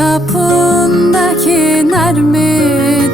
Kapındaki nar mı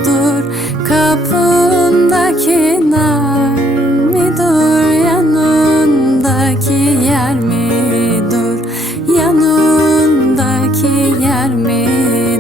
dur? Kapındaki nar mı dur? Yanındaki yer mi dur? Yanındaki yer mi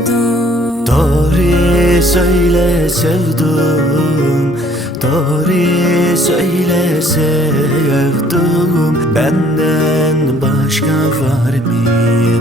dur? Doğru söyle sevdum. Doğru söyle sevdum. Benden başka var mıdır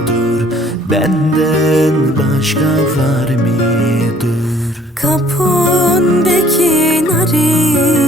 Benden başka var mıdır? Kapındaki nar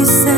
ise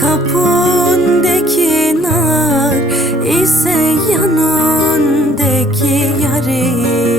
Kapındaki nar ise Yanındaki yar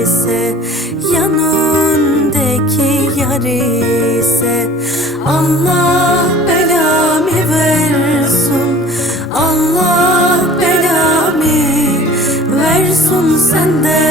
ise Yanındaki yar ise Allah belamı versin Allah belamı versin senden